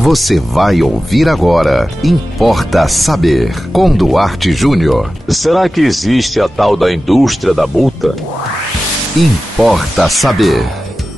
Você vai ouvir agora. Importa saber. Com Duarte Júnior. Será que existe a tal da indústria da multa? Importa saber.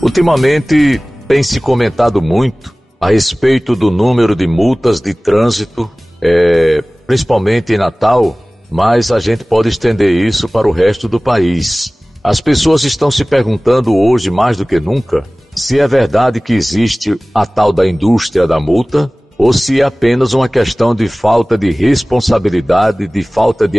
Ultimamente tem se comentado muito a respeito do número de multas de trânsito, é, principalmente em Natal, mas a gente pode estender isso para o resto do país. As pessoas estão se perguntando hoje mais do que nunca se é verdade que existe a tal da indústria da multa ou se é apenas uma questão de falta de responsabilidade, de falta de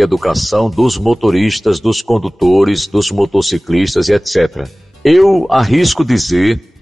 educação dos motoristas, dos condutores, dos motociclistas e etc. Eu arrisco dizer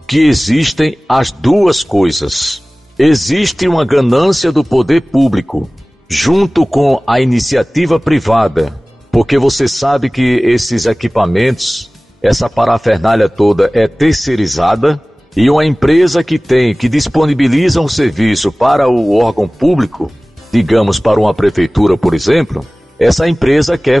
que existem as duas coisas. Existe uma ganância do poder público junto com a iniciativa privada, porque você sabe que esses equipamentos essa parafernália toda é terceirizada e uma empresa que tem, que disponibiliza um serviço para o órgão público, digamos para uma prefeitura, por exemplo, essa empresa quer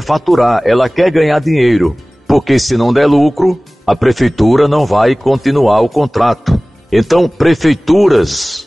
faturar, ela quer ganhar dinheiro, porque se não der lucro, a prefeitura não vai continuar o contrato. Então, prefeituras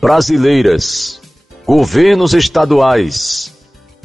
brasileiras, governos estaduais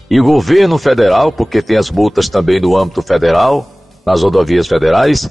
e governo federal, porque tem as multas também do âmbito federal, nas rodovias federais,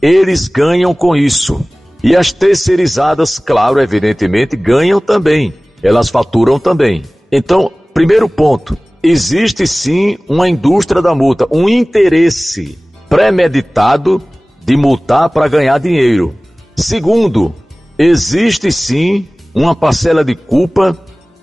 eles ganham com isso. E as terceirizadas, claro, evidentemente, ganham também. Elas faturam também. Então, primeiro ponto, existe sim uma indústria da multa, um interesse premeditado de multar para ganhar dinheiro. Segundo, existe sim uma parcela de culpa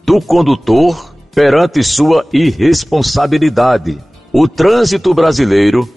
do condutor perante sua irresponsabilidade. O trânsito brasileiro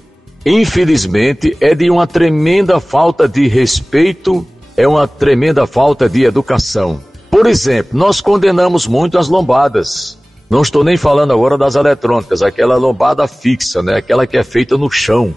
infelizmente, é de uma tremenda falta de respeito, é uma tremenda falta de educação. Por exemplo, nós condenamos muito as lombadas. Não estou nem falando agora das eletrônicas, aquela lombada fixa, né? Aquela que é feita no chão.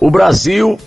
O Brasil,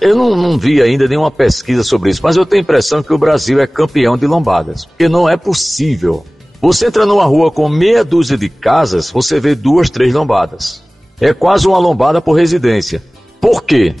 eu não, não vi ainda nenhuma pesquisa sobre isso, mas eu tenho a impressão que o Brasil é campeão de lombadas. Porque não é possível. Você entra numa rua com meia dúzia de casas, você vê duas, três lombadas. É quase uma lombada por residência. Por quê?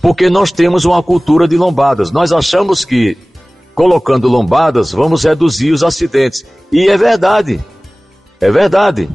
Porque nós temos uma cultura de lombadas. Nós achamos que colocando lombadas vamos reduzir os acidentes. E é verdade. É verdade.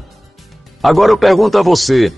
Agora eu pergunto a você: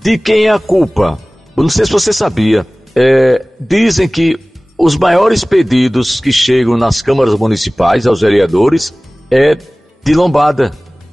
de quem é a culpa? não sei se você sabia. É, dizem que os maiores pedidos que chegam nas câmaras municipais aos vereadores é de lombada.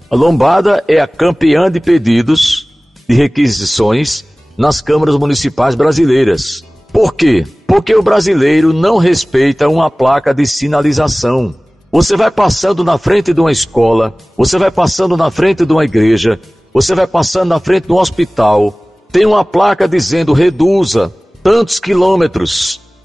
A lombada é a campeã de pedidos de requisições nas câmaras municipais brasileiras. Por quê? Porque o brasileiro não respeita uma placa de sinalização. Você vai passando na frente de uma escola, você vai passando na frente de uma igreja, você vai passando na frente de um hospital, tem uma placa dizendo reduza tantos quilômetros.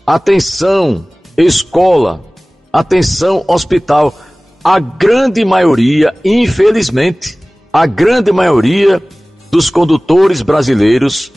Atenção, escola, atenção, hospital. A grande maioria, infelizmente, a grande maioria dos condutores brasileiros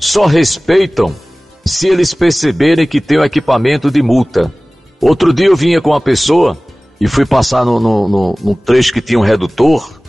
só respeitam se eles perceberem que tem o equipamento de multa. Outro dia eu vinha com uma pessoa e fui passar no, no, no, no trecho que tinha um redutor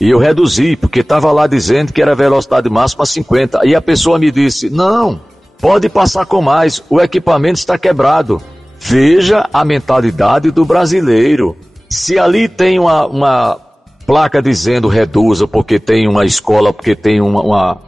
e eu reduzi, porque estava lá dizendo que era velocidade máxima 50. E a pessoa me disse: Não, pode passar com mais, o equipamento está quebrado. Veja a mentalidade do brasileiro. Se ali tem uma, uma placa dizendo reduza porque tem uma escola, porque tem uma, uma,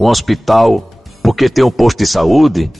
um hospital, porque tem um posto de saúde,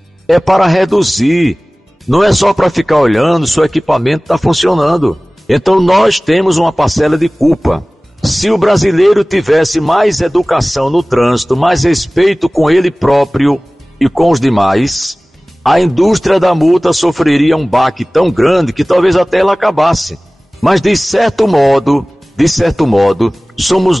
é para reduzir. Não é só para ficar olhando se o equipamento está funcionando. Então nós temos uma parcela de culpa. Se o brasileiro tivesse mais educação no trânsito, mais respeito com ele próprio e com os demais, a indústria da multa sofreria um baque tão grande que talvez até ela acabasse. Mas de certo modo, de certo modo, somos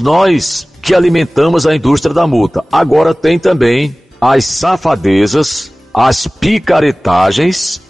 nós que alimentamos a indústria da multa. Agora tem também as safadezas, as picaretagens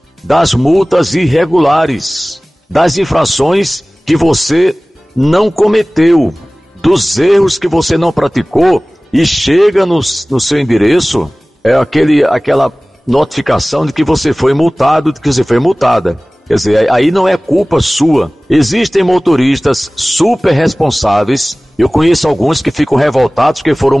das multas irregulares, das infrações que você não cometeu, dos erros que você não praticou e chega no, no seu endereço é aquele, aquela notificação de que você foi multado, de que você foi multada. Quer dizer, aí não é culpa sua. Existem motoristas super responsáveis. Eu conheço alguns que ficam revoltados porque foram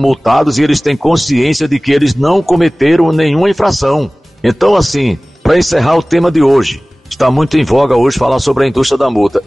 multados e eles têm consciência de que eles não cometeram nenhuma infração. Então, assim, para encerrar o tema de hoje, Está muito em voga hoje falar sobre a indústria da multa.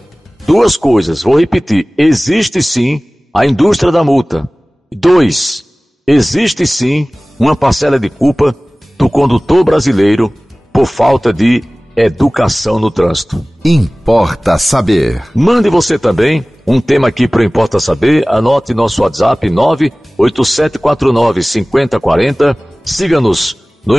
Duas coisas, vou repetir. Existe sim a indústria da multa. Dois, existe sim uma parcela de culpa do condutor brasileiro por falta de educação no trânsito. Importa saber. Mande você também um tema aqui para Importa Saber. Anote nosso WhatsApp 98749 5040. Siga-nos no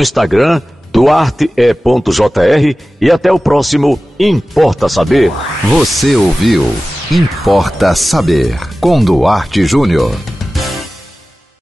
Instagram duarte.jr e até o próximo Importa Saber. Você ouviu Importa Saber com Duarte Júnior.